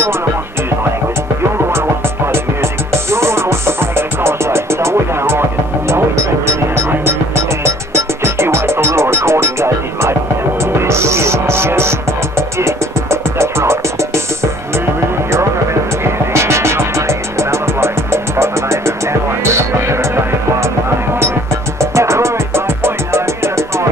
language.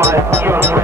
my struggle.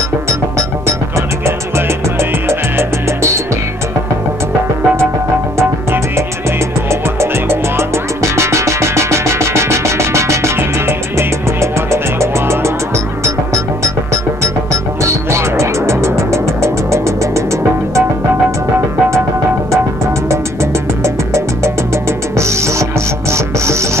Bye.